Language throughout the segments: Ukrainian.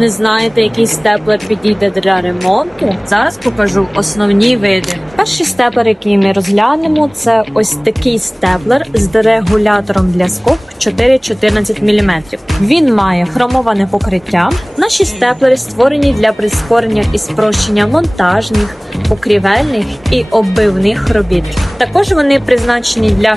Не знаєте, який степлер підійде для ремонту? Зараз покажу основні види. Перший степлер, який ми розглянемо, це ось такий степлер з дерегулятором для скоб 4-14 мм. Він має хромоване покриття. Наші степлери створені для прискорення і спрощення монтажних, покрівельних і оббивних робіт. Також вони призначені для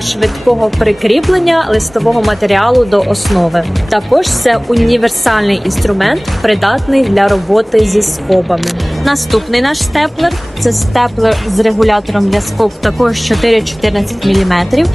швидкого прикріплення листового матеріалу до основи. Також це універсальний інструмент, придатний для роботи зі скобами. Наступний наш степлер це степлер з регулятором для скоб також 4-14 мм.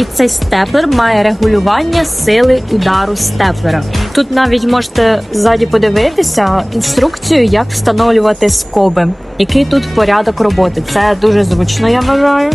І цей степлер має регулювання сили удару степлера. Тут навіть можете ззаді подивитися інструкцію, як встановлювати скоби, який тут порядок роботи. Це дуже зручно, я вважаю.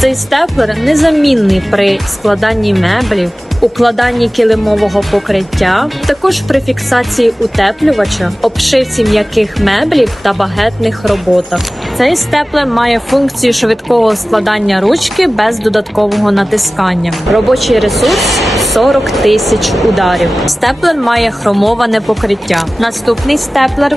Цей степлер незамінний при складанні меблів, укладанні килимового покриття, також при фіксації утеплювача, обшивці м'яких меблів та багетних роботах. Цей степлер має функцію швидкого складання ручки без додаткового натискання. Робочий ресурс 40 тисяч ударів. Степлер має хромоване покриття. Наступний степлер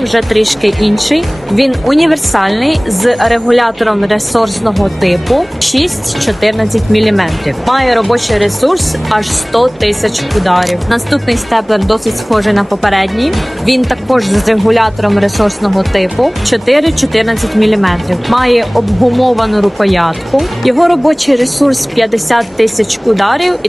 вже трішки інший. Він універсальний з регулятором ресурсного типу 6-14 мм. Має робочий ресурс аж 100 тисяч ударів. Наступний степлер досить схожий на попередній. Він також з регулятором ресурсного типу 4-14 мм. Має обгумовану рукоятку. Його робочий ресурс 50 тисяч ударів, і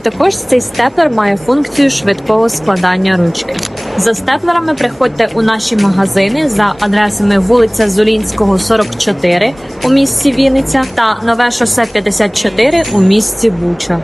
також цей степлер має функцію швидкого складання ручки. За степлерами приходьте у наші магазини за адресами вулиця Зулінського, 44 у місті Вінниця та Нове шосе 54 у місті Буча.